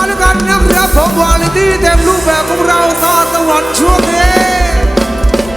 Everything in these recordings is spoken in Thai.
มาแล้วกันนะครับผมวาลนตี้เต็มรูปแบบของเราตาสวรรค์ช่วงนี้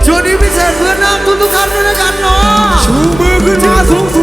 ช่วงนี้พิเศษเพื่อนน้องทุกท่านด้วยกันเนาะชูมือขึ้นมาสูงสุด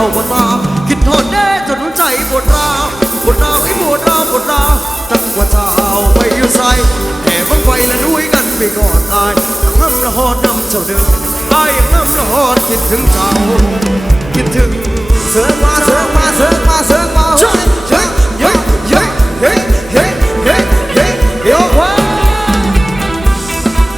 าบนมาคิดโทษแน่จนใจปวดร้าวปวดร้าวไอ้ปวดร้าวปวดร้าวตั้งว่าเจ้าไปอยู่ใส่แต่บังไฟและด้วยกันไปก่อนอายน้ำละหอดน้ำเจ้าเดิมอายังน้ำละหอดคิดถึงเจ้าคิดถึงเสือมาเสือ